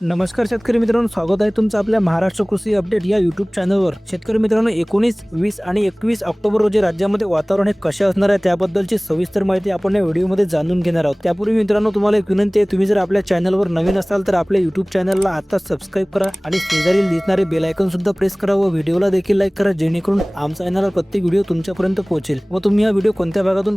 नमस्कार शेतकरी मित्रांनो स्वागत आहे तुमचं आपल्या महाराष्ट्र कृषी अपडेट या युट्यूब चॅनलवर शेतकरी मित्रांनो एकोणीस वीस आणि एकवीस ऑक्टोबर रोजी राज्यामध्ये वातावरण हे कसे असणार आहे त्याबद्दलची सविस्तर माहिती आपण या व्हिडिओमध्ये जाणून घेणार आहोत. त्यापूर्वी मित्रांनो तुम्हाला एक विनंती आहे तुम्ही जर आपल्या चॅनलवर नवीन असाल तर आपल्या युट्यूब चॅनलला आता सबस्क्राईब करा आणि शेजारी दिसणारे बेलायकन सुद्धा प्रेस करा व व्हिडिओला देखील लाईक करा जेणेकरून आमचा येणारा प्रत्येक व्हिडिओ तुमच्यापर्यंत पोहोचेल. व तुम्ही हा व्हिडिओ कोणत्या भागातून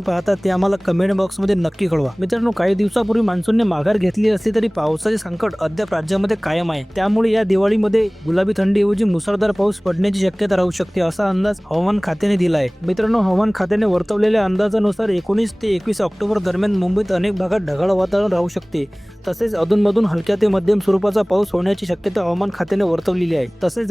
पाहता ते आम्हाला कमेंट बॉक्समध्ये नक्की कळवा. मित्रांनो काही दिवसापूर्वी मान्सूनने माघार घेतली असली तरी पावसाचे संकट अद्याप राज्य राज्यामध्ये कायम आहे. त्यामुळे या दिवाळीमध्ये गुलाबी थंडीऐवजी मुसळधार पाऊस पडण्याची शक्यता राहू शकते असा अंदाज हवामान खात्याने दिला आहे मित्रांनो हवामान खात्याने वर्तवलेल्या अंदाजानुसार एकोणीस ते एकवीस ऑक्टोबर दरम्यान मुंबईत अनेक भागात ढगाळ वातावरण राहू शकते. तसेच अधूनमधून हलक्या ते मध्यम स्वरूपाचा पाऊस होण्याची शक्यता हवामान खात्याने वर्तवलेली आहे. तसेच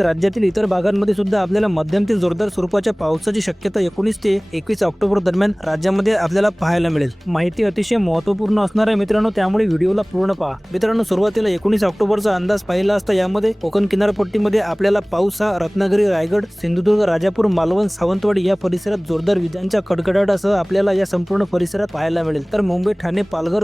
राज्यातील इतर भागांमध्ये सुद्धा आपल्याला मध्यम ते जोरदार स्वरूपाच्या पावसाची शक्यता एकोणीस ते एकवीस ऑक्टोबर दरम्यान राज्यामध्ये आपल्याला पाहायला मिळेल. माहिती अतिशय महत्त्वपूर्ण असणार आहे मित्रांनो त्यामुळे व्हिडिओला पूर्ण पहा. मित्रांनो सुरुवातीला एकोणीस ऑक्टोबर ऑक्टोबरचा अंदाज पाहिला असता यामध्ये कोकण किनारपट्टीमध्ये आपल्याला पाऊस हा रत्नागिरी रायगड सिंधुदुर्ग राजापूर मालवण सावंतवाडी या परिसरात जोरदार विजांच्या कडकडाटासह आपल्याला या संपूर्ण परिसरात पाहायला मिळेल. तर मुंबई ठाणे पालघर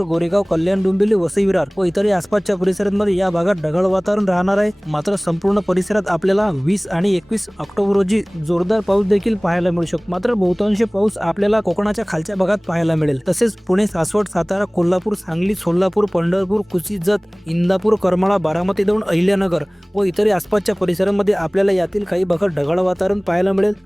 गोरेगाव कल्याण डोंबिवली वसई विरार व इतरही आसपासच्या परिसरांमध्ये या भागात ढगाळ वातावरण राहणार आहे. मात्र संपूर्ण परिसरात आपल्याला वीस आणि एकवीस ऑक्टोबर रोजी जोरदार पाऊस देखील पाहायला मिळू शकतो. मात्र बहुतांश पाऊस आपल्याला कोकणाच्या खालच्या भागात पाहायला मिळेल. तसेच पुणे सासवड सातारा कोल्हापूर सांगली सोलापूर पंढरपूर कुची जत इंदापूर करमाळा बारामती दौंड अहिल्यानगर व इतरही आसपासच्या परिसरांमध्ये आपल्याला यातील काही भागात ढगाळ वातावरण पाहायला मिळेल.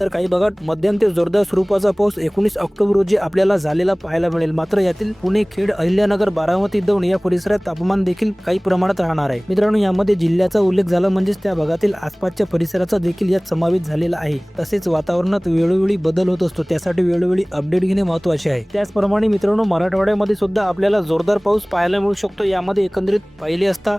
तर काही भागात मध्यम ते जोरदार स्वरूपाचा पाऊस एकोणीस ऑक्टोबर रोजी आपल्याला झालेला पाहायला मिळेल. मात्र यातील पुणे खेड अहिल्यानगर बारामती दौंड या परिसरात तापमान देखील काही प्रमाणात राहणार आहे. मित्रांनो यामध्ये जिल्ह्याचा उल्लेख झाला म्हणजेच त्या भागातील आसपासच्या परिसराचा देखील यात समावेश झालेला आहे. तसेच वातावरणात वेळोवेळी बदल होत असतो. त्यासाठी वेळोवेळी अपडेट घेणे महत्त्वाचे आहे. त्याचप्रमाणे मित्रांनो मराठवाड्यामध्ये सुद्धा आपल्याला जोरदार पाऊस पाहायला मिळू शकतो. यामध्ये एकंदरीत पाहिले असता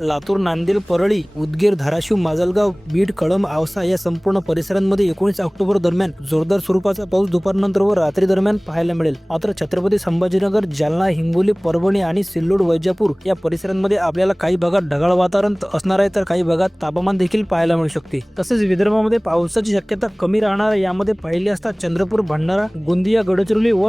लातूर नांदेड परळी उदगीर धाराशिव माजलगाव बीड कळंब आवसा या संपूर्ण परिसरांमध्ये एकोणीस ऑक्टोबर दरम्यान जोरदार स्वरूपाचा पाऊस दुपारनंतर व रात्री दरम्यान पाहायला मिळेल. मात्र छत्रपती संभाजीनगर जालना हिंगोली परभणी आणि सिल्लोड वैजापूर या परिसरांमध्ये आपल्याला काही भागात ढगाळ वातावरण असणार आहे तर काही भागात तापमान देखील पाहायला मिळू शकते. तसेच विदर्भामध्ये पावसाची शक्यता कमी राहणार आहे. यामध्ये पाहिले असता चंद्रपूर भंडारा गोंदिया गडचिरोली व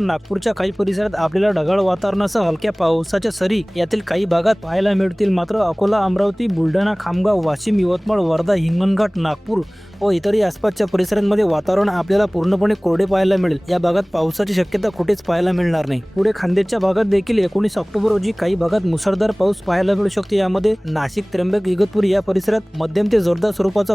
नागपूरच्या काही परिसरात आपल्याला ढगाळ वातावरणासह हलक्या पावसाच्या सरी यातील काही भागात पाहायला मिळतील. मात्र अकोला अमरावती अमरावती बुलढाणा खामगाव वाशिम यवतमाळ वर्धा हिंगणघाट नागपूर व इतरही आसपासच्या परिसरांमध्ये वातावरण आपल्याला पूर्णपणे कोरडे पाहायला मिळेल. या भागात पावसाची शक्यता कुठेच पाहायला मिळणार नाही. पुढे खानदेशच्या भागात देखील एकोणीस ऑक्टोबर रोजी काही भागात मुसळधार पाऊस पाहायला मिळू शकतो. यामध्ये नाशिक त्र्यंबक इगतपूर या परिसरात मध्यम ते जोरदार स्वरूपाचा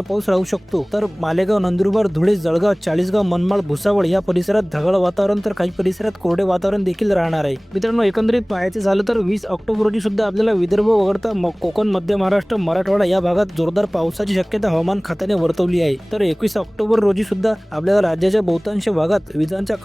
पाऊस राहू शकतो. तर मालेगाव नंदुरबार धुळे जळगाव चाळीसगाव मनमाड भुसावळ या परिसरात ढगाळ वातावरण तर काही परिसरात कोरडे वातावरण देखील राहणार आहे. मित्रांनो एकंदरीत पाहायचे झालं तर वीस ऑक्टोबर रोजी सुद्धा आपल्याला विदर्भ वगळता कोकण मध्य महाराष्ट्र मराठवाडा या भागात जोरदार पावसाची शक्यता हवामान खात्याने वर्तवली आहे. तर एकवीस ऑक्टोबर रोजी सुद्धा आपल्याला राज्याच्या बहुतांश भागात विजांच्या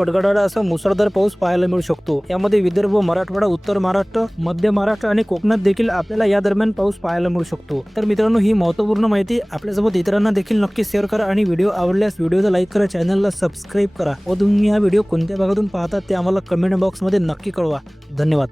असा मुसळधार पाऊस पाहायला मिळू शकतो. यामध्ये विदर्भ मराठवाडा उत्तर महाराष्ट्र मध्य महाराष्ट्र आणि कोकणात देखील आपल्याला या दरम्यान पाऊस पाहायला मिळू शकतो. तर मित्रांनो ही महत्त्वपूर्ण माहिती आपल्यासोबत इतरांना देखील नक्की शेअर करा आणि व्हिडिओ आवडल्यास व्हिडिओला लाईक करा चॅनलला सबस्क्राईब करा. व तुम्ही हा व्हिडिओ कोणत्या भागातून पाहता ते आम्हाला कमेंट बॉक्समध्ये नक्की कळवा. धन्यवाद.